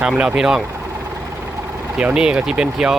ทำแล้วพี่น้องเที่ยวนี้ก็ที่เป็นเที่ยว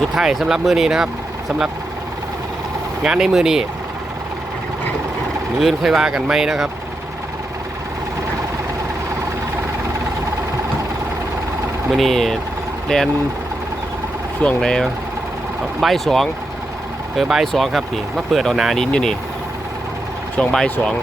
สุดท้ายสำหรับมือนี้นะครับสำหรับงานในมือนี้มืออื่นค่อยว่ากันไหมนะครับมือนี้แลนช่วงไหนวะบ่ายสองเออบ่ายสองครับนี่มาเปิดเอาหนาดินอยู่นี่ช่วงใบสอง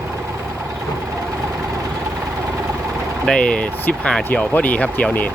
ได้สิบหาเที่ยวพอดีครับเที่ยวนี้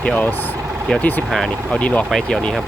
เที่ยวเที่ยวที่สิบหานี่เอาดินออกไปเที่ยวนี้ครับ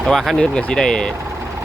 แต่ว่าขั้นอื่นก็สิได้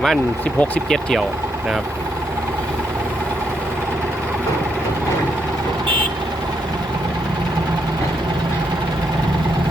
มันสิบหกสิบเจ็ดเที่ยวนะครับ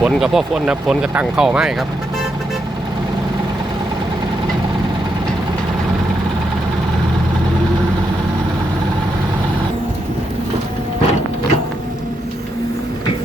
ฝนกับพวกฝนนะฝนก็ตั้งเข้าไม้ครับ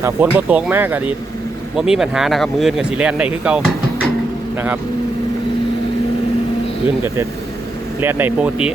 ถ้าฝนบ่ตกมากก็ดีบ่มีปัญหานะครับมืออื่นก็สิแลนได้คือเก่านะครับมืออื่นก็จะแลนได้ปกติ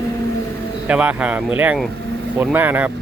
แต่ว่าหามือแรงฝนมากนะครับ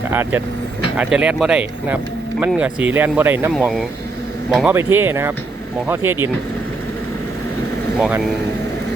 ก็อาจจะอาจจะแลนบ่ได้นะครับ มันก็สีแลนบ่ได้น้ำมองมองเข้าไปเท่นะครับมองเข้าเท่ดินมองหัน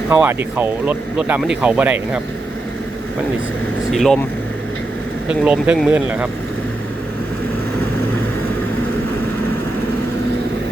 เข้าอาจจะเขารถรถดำมันที่เขาบ่ได้นะครับ มันสีลมทึ่งลมทึ่งมืนแหละครับ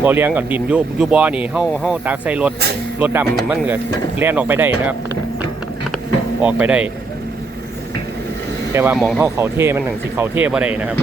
บ่เลี้ยงกับดินอยู่อยู่บ่อนี่เฮาเฮาตากใส่รถรถดำมันก็แล่นออกไปได้นะครับ ออกไปได้ แต่ว่ามองเข้าเขาเท่มันถึงสิเขาเท่บ่ได้นะครับ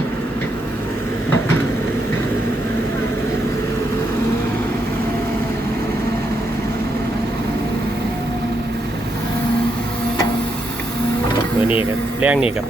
มือนี้กับแรงนี่กับ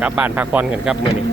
กลับบ้านพักผ่อนกันครับมือนี้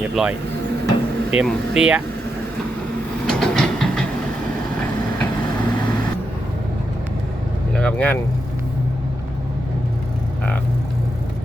เรียบร้อย เต็มเตี้ยนี่นะครับ งาน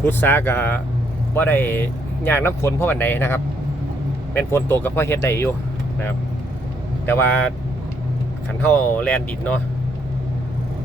คุดซากับว่าได้ยางน้ำฝนเพราะวันใดนะครับเป็นฝนตกกับพ่อเฮ็ดได้อยู่นะครับ แต่ว่าขันเท่าแลนดินเนาะ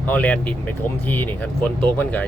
เอาแลนดินไปถมทีนี่คันฝนตกมันก็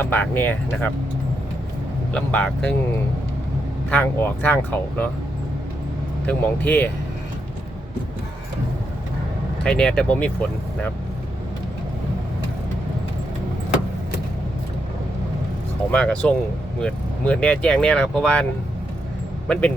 ลำบากแน่นะครับลำบากทั้งทางออกทางเขาเนาะทั้งมองเท่ใครแน่แต่บ่มีฝนนะครับ เขามากกับส่งเมือดเมือดแน่แจ้งแน่นะครับ เพราะว่ามันเป็น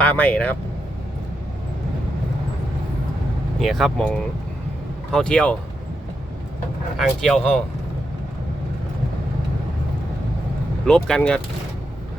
ป่าไม้นะครับ เนี่ยครับมองเท่องเที่ยวทางเที่ยวเขาลบกันกัน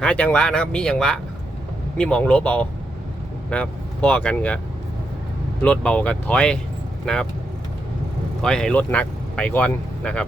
หาจังหวะนะครับ มีจังหวะ มีหมองลบเอานะครับพ่อกันกับรถเบากับถอยนะครับถอยให้รถหนักไปก่อนนะครับ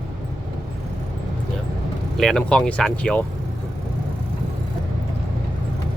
แหลน้ำคลองอีสานเขียว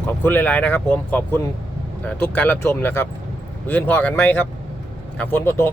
ขอบคุณหลาย ๆ นะครับ ผมขอบคุณทุกการรับชมนะครับ มืออื่นพอกันไหมครับถ้าฝนบ่ตก